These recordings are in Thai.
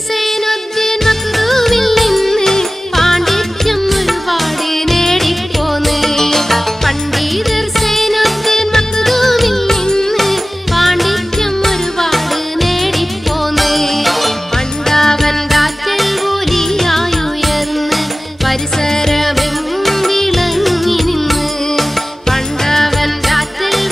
say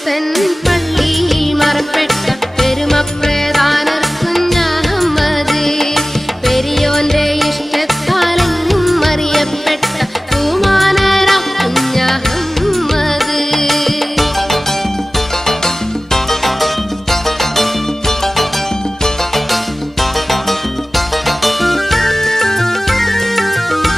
เป็นปัญ